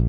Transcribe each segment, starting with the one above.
สวั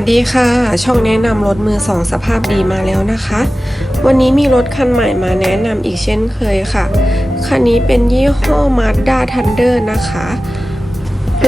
สดีค่ะ ช่องแนะนำรถมือสองสภาพดีมาแล้วนะคะ วันนี้มีรถคันใหม่มาแนะนำอีกเช่นเคยค่ะ คันนี้เป็นยี่ห้อ Mazda Thunder นะคะ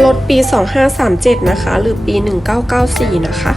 รถปี 2537 นะคะ หรือปี 1994 นะคะ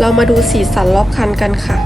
เรามาดูสีสันรอบคันกันค่ะ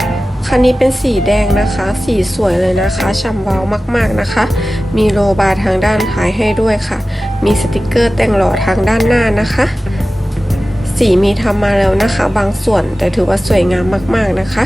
คันนี้เป็นสีแดงนะคะ สีสวยเลยนะคะฉ่ำวาวมากๆนะคะ มีโลบาร์ทางด้านท้ายให้ด้วยค่ะ มีสติกเกอร์แต่งหล่อทางด้านหน้านะคะ สีมีทำมาแล้วนะคะ บางส่วนแต่ถือว่าสวยงามมากๆนะคะ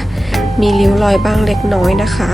มีริ้วรอยบ้างเล็กน้อยนะคะ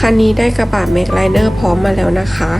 คันนี้ได้กระบะเมกไลเนอร์พร้อมมาแล้วนะคะ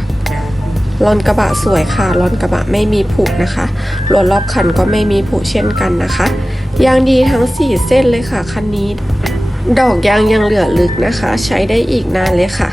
ลอนกระบะสวยค่ะลอนกระบะไม่มีผุนะคะรถรอบคันก็ไม่มีผุเช่นกันนะคะ ยางดีทั้ง 4 เส้นเลยค่ะคันนี้ดอกยางยังเหลือลึกนะคะ ใช้ได้อีกนานเลยค่ะ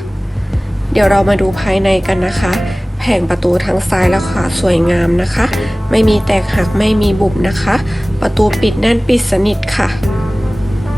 เดี๋ยวเรามาดูภายในกันนะคะ แผงประตูทั้งซ้ายและขวาสวยงามนะคะ ไม่มีแตกหักไม่มีบุบนะคะ ประตูปิดแน่นปิดสนิทค่ะ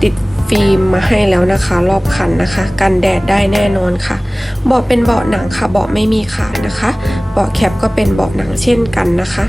ติด ฟิล์มมาให้แล้วนะคะ รอบคันนะคะ กันแดดได้แน่นอนค่ะเบาะเป็นเบาะหนังค่ะเบาะไม่มีขาดนะคะเบาะแคปก็เป็นเบาะหนังเช่นกันนะคะ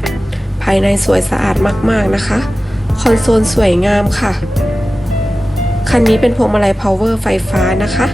ภายในสวยสะอาดมากๆนะคะ คอนโซลสวยงามค่ะคันนี้เป็นพวงมาลัย power ไฟฟ้านะคะ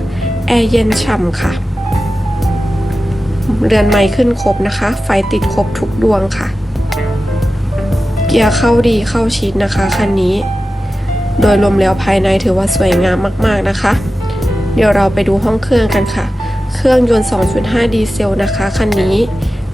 แอร์เย็นฉ่ำค่ะเรือนไม้ขึ้นครบนะคะ ไฟติดครบทุกดวงค่ะ เกียร์เข้าดีเข้าชิดนะคะคันนี้ โดยรวมแล้วภายในถือว่าสวยงามมากๆนะคะ เดี๋ยวเราไปดูห้องเครื่องกันค่ะ เครื่องยนต์ 2.5 ดีเซลนะคะคันนี้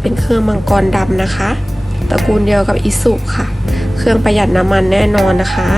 เป็นเครื่องมังกรดำนะคะ ตระกูลเดียวกับอิสุค่ะ เครื่องประหยัดน้ำมันแน่นอนนะคะ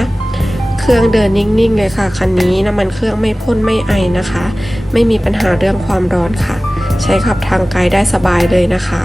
เครื่องเดินนิ่งๆเลยค่ะคันนี้น้ำมันเครื่องไม่พ่นไม่ไอนะคะ ไม่มีปัญหาเรื่องความร้อนค่ะ ใช้ขับทางไกลได้สบายเลยนะคะ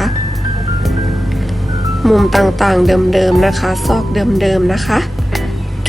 มุมต่างๆเดิมๆนะคะ ซอกเดิมๆนะคะ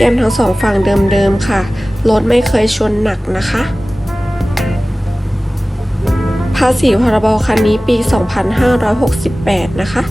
แก้มทั้งสองฝั่งเดิมๆค่ะ รถไม่เคยชนหนักนะคะ ภาษีพรบคันนี้ปี 2568 นะคะ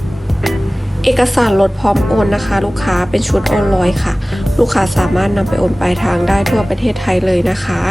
เอกสารรถพร้อมโอนนะคะ ลูกค้าเป็นชุดโอนลอยค่ะ ลูกค้าสามารถนำไปโอนปลายทางได้ทั่วประเทศไทยเลยนะคะ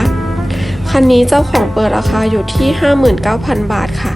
คันนี้เจ้าของเปิดราคาอยู่ที่ 59,000 บาทค่ะ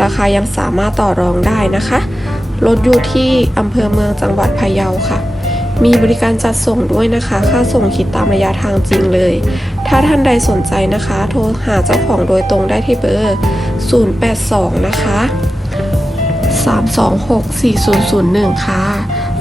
ราคายังสามารถต่อรองได้นะคะ รถอยู่ที่อำเภอเมืองจังหวัดพะเยาค่ะ มีบริการจัดส่งด้วยนะคะ ค่าส่งคิดตามระยะทางจริงเลย ถ้าท่านใดสนใจนะคะ โทรหาเจ้าของโดยตรงได้ที่เบอร์ 082 นะคะ 326-4001 ค่ะ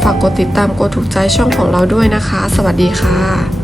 ฝากกดติดตามกดถูกใจช่องของเราด้วยนะคะ สวัสดีค่ะ